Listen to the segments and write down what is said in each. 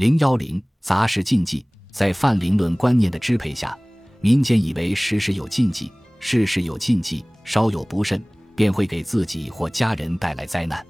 零幺零杂事禁忌，在泛灵论观念的支配下，民间以为时时有禁忌，事事有禁忌，稍有不慎，便会给自己或家人带来灾难。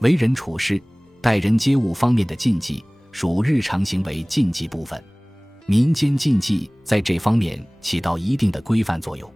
为人处事、待人接物方面的禁忌，属日常行为禁忌部分。民间禁忌在这方面起到一定的规范作用。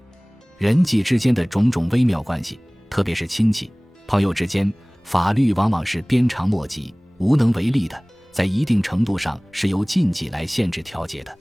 人际之间的种种微妙关系，特别是亲戚、朋友之间，法律往往是鞭长莫及、无能为力的。在一定程度上是由禁忌来限制调节的，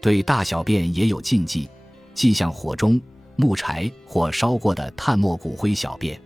对大小便也有禁忌，即像火中木柴或烧过的炭末骨灰小便，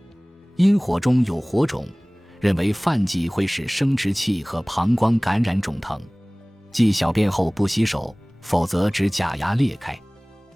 因火中有火种，认为犯忌会使生殖器和膀胱感染肿疼，即小便后不洗手，否则指假牙裂开；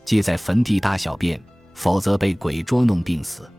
即在坟地大小便，否则被鬼捉弄病死。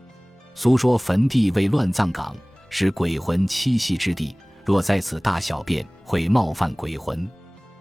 俗说坟地为乱葬岗，是鬼魂栖息之地。若在此大小便，会冒犯鬼魂；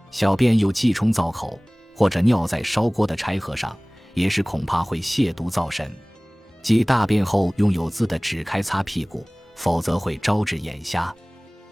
小便又忌冲灶口，或者尿在烧锅的柴禾上，也是恐怕会亵渎灶神。即大便后用有字的纸开擦屁股，否则会招致眼瞎。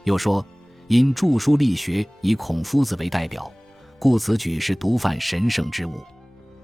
又说，因著书立学以孔夫子为代表，故此举是毒犯神圣之物。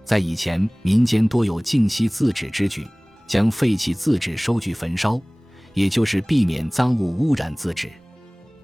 在以前，民间多有净息字纸之举，将废弃字纸收据焚烧，也就是避免赃物污染字纸。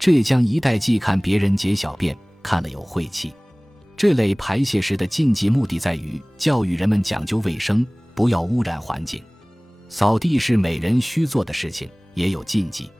浙江一带忌看别人解小便，看了有晦气。这类排泄时的禁忌目的在于教育人们讲究卫生，不要污染环境。扫地是每人需做的事情，也有禁忌。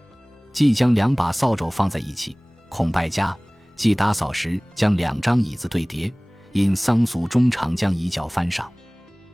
即将两把扫帚放在一起，恐败家；即打扫时将两张椅子对叠，因丧俗中常将一脚翻上。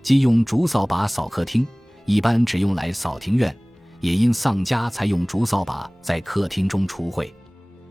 即用竹扫把扫客厅，一般只用来扫庭院，也因丧家才用竹扫把在客厅中除秽。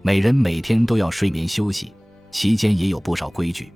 每人每天都要睡眠休息，期间也有不少规矩。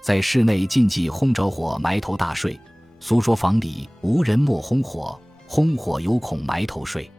在室内禁忌烘着火埋头大睡，俗说房里无人莫烘火，烘火有恐埋头睡。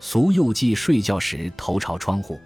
俗又忌睡觉时头朝窗户。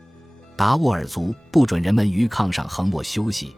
达斡尔族不准人们于炕上横卧休息，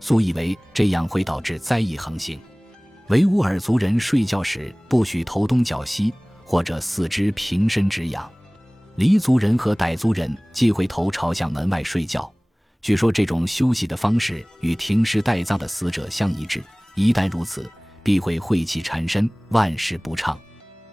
素以为这样会导致灾异横行。维吾尔族人睡觉时不许头东脚西，或者四肢平伸直仰。黎族人和傣族人忌讳头朝向门外睡觉，据说这种休息的方式与停尸待葬的死者相一致。一旦如此，必会晦气缠身，万事不畅。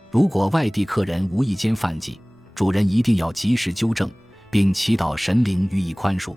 如果外地客人无意间犯忌，主人一定要及时纠正，并祈祷神灵予以宽恕。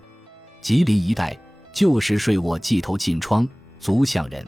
吉林一带旧时睡卧忌头近窗，足向人。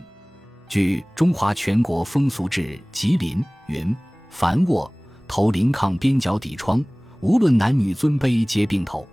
据《中华全国风俗志·吉林》云：凡卧头临炕边角底窗。无论男女尊卑皆并头，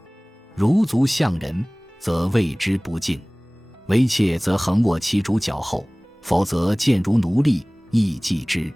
如足向人，则谓之不敬；为妾则横卧其主脚后，否则见如奴隶，亦忌之。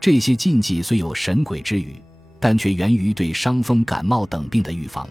这些禁忌虽有神鬼之语，但却源于对伤风感冒等病的预防，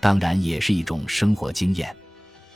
当然也是一种生活经验。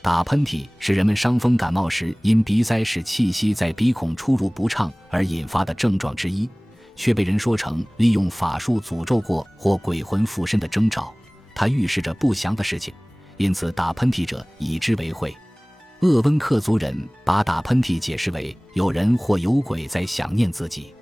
打喷嚏是人们伤风感冒时因鼻塞使气息在鼻孔出入不畅而引发的症状之一。却被人说成利用法术诅咒过或鬼魂附身的征兆，它预示着不祥的事情，因此打喷嚏者以之为讳。鄂温克族人把打喷嚏解释为有人或有鬼在想念自己，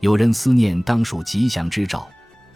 有人思念当属吉祥之兆，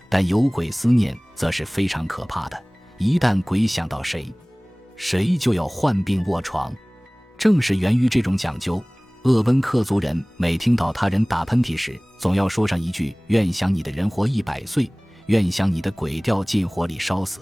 但有鬼思念则是非常可怕的。一旦鬼想到谁，谁就要患病卧床。正是源于这种讲究。鄂温克族人每听到他人打喷嚏时，总要说上一句：“愿想你的人活一百岁，愿想你的鬼掉进火里烧死。”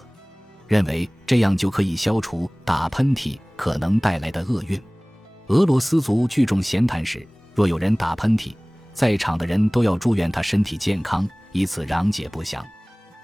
认为这样就可以消除打喷嚏可能带来的厄运。俄罗斯族聚众闲谈时，若有人打喷嚏，在场的人都要祝愿他身体健康，以此攘解不祥。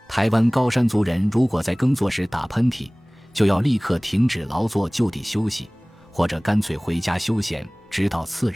台湾高山族人如果在耕作时打喷嚏，就要立刻停止劳作，就地休息，或者干脆回家休闲。直到次日，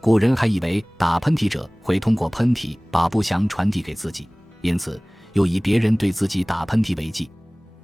古人还以为打喷嚏者会通过喷嚏把不祥传递给自己，因此又以别人对自己打喷嚏为忌。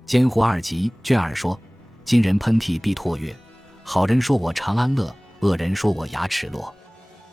监护二集卷二说：“今人喷嚏必唾月，好人说我长安乐，恶人说我牙齿落。”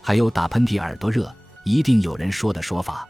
还有打喷嚏耳朵热，一定有人说的说法。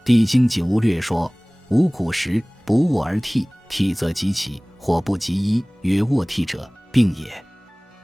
《地经景物略》说：“吾古时不卧而涕，涕则急起，或不及衣，曰卧涕者病也。”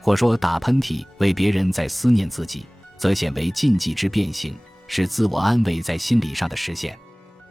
或说打喷嚏为别人在思念自己，则显为禁忌之变形，是自我安慰在心理上的实现。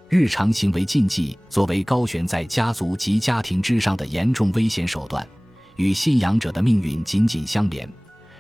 日常行为禁忌作为高悬在家族及家庭之上的严重危险手段，与信仰者的命运紧紧相连。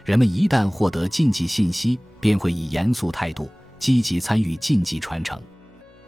人们一旦获得禁忌信息，便会以严肃态度积极参与禁忌传承。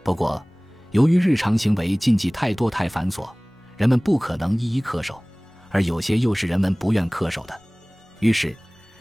不过，由于日常行为禁忌太多太繁琐，人们不可能一一恪守，而有些又是人们不愿恪守的。于是，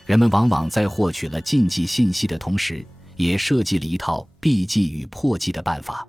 人们往往在获取了禁忌信息的同时，也设计了一套避忌与破忌的办法。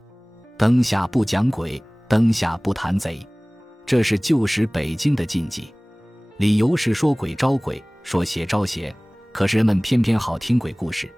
灯下不讲鬼，灯下不谈贼，这是旧时北京的禁忌。理由是说鬼招鬼，说邪招邪。可是人们偏偏好听鬼故事，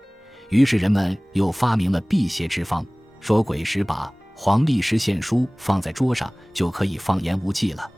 于是人们又发明了辟邪之方。说鬼时把黄历时献书放在桌上，就可以放言无忌了。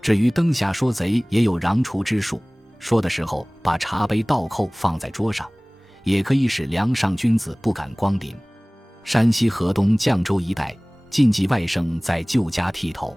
至于灯下说贼，也有禳除之术。说的时候把茶杯倒扣放在桌上，也可以使梁上君子不敢光临。山西河东绛州一带禁忌外甥在旧家剃头，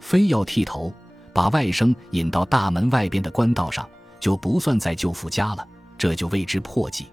非要剃头，把外甥引到大门外边的官道上，就不算在舅父家了，这就为之破忌。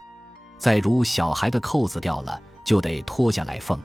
再如小孩的扣子掉了，就得脱下来缝，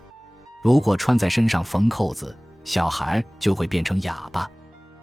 如果穿在身上缝扣子，小孩就会变成哑巴。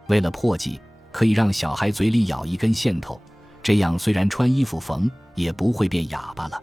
为了破忌。可以让小孩嘴里咬一根线头，这样虽然穿衣服缝，也不会变哑巴了。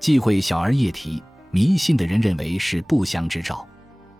忌讳小儿夜啼，迷信的人认为是不祥之兆，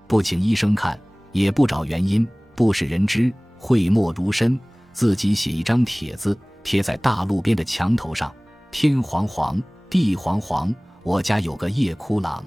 不请医生看，也不找原因，不使人知，讳莫如深，自己写一张帖子贴在大路边的墙头上。天黄黄，地黄黄，我家有个夜哭郎。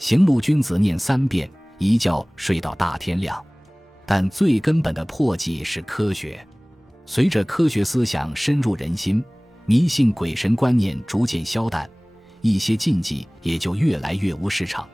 行路君子念三遍，一觉睡到大天亮。但最根本的破忌是科学。随着科学思想深入人心，迷信鬼神观念逐渐消淡，一些禁忌也就越来越无市场。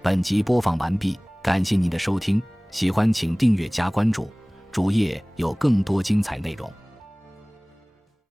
本集播放完毕，感谢您的收听，喜欢请订阅加关注，主页有更多精彩内容。